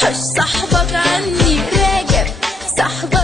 حش صاحبك عني راجب صاحبك